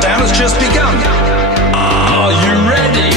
Countdown has just begun. Are you ready?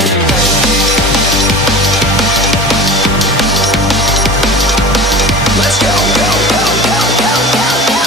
Let's go, go, go, go, go, go, go.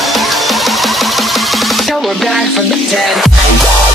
Now we're back from the dead.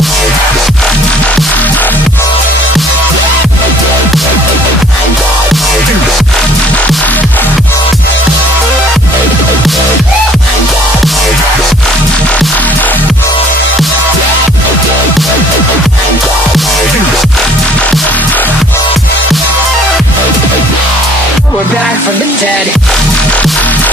We're back from the dead.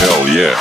Hell yeah.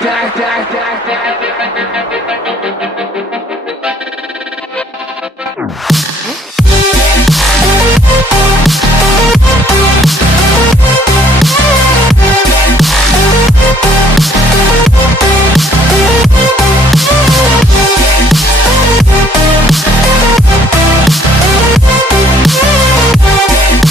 Back, back, back.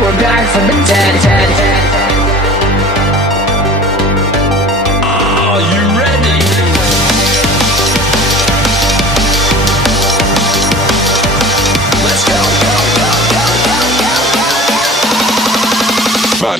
We're back from the dead, dead, dead.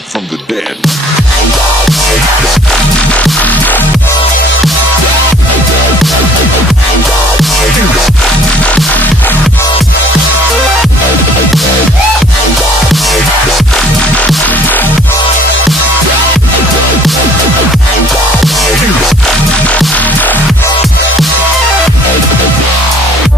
From the dead.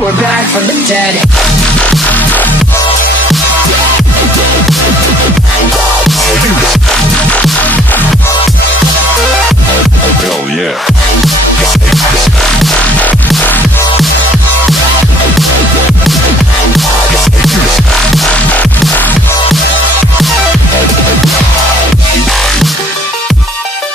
We're back from the dead.